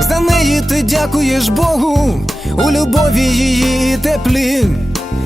За неї ти дякуєш Богу, у любові її теплі.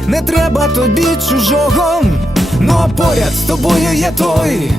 Не треба тобі чужого, а поряд з тобою є той,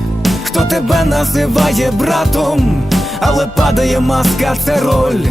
хто тебе називає братом, але падає маска, це роль.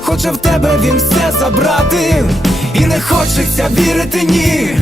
Хоче в тебе він все забрати, і не хочеться вірити ні.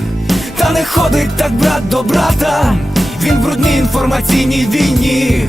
Та не ходить так брат до брата, він в брудній інформаційній війні,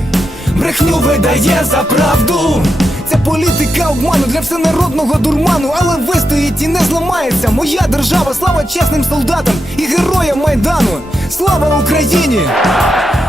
брехню видає за правду. Ця політика обману для всенародного дурману, але вистоїть і не зламається. Моя держава, слава чесним солдатам і героям майдану. Слава Україні!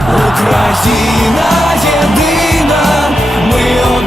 Україна єдина, ми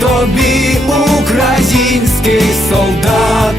тобі, український солдат,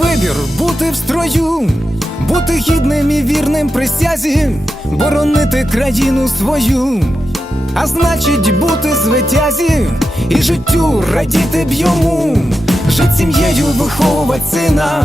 вибір бути в строю, бути гідним і вірним присязі, боронити країну свою, а значить бути звитязі і життю радіти б йому, жить сім'єю виховувати сина,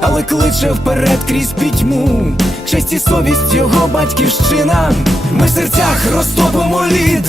але кличе вперед крізь пітьму, честь і совість його батьківщина. Ми в серцях розтопимо лід,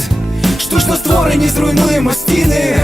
штучно створені, зруйнуємо стіни.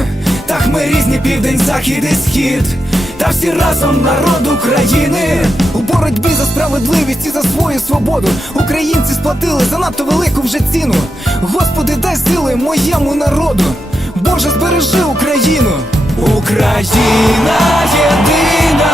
Так ми різні південь, захід і схід. Та всі разом народ України у боротьбі за справедливість і за свою свободу. Українці сплатили занадто велику вже ціну. Господи, дай сили моєму народу. Боже, збережи Україну. Україна єдина,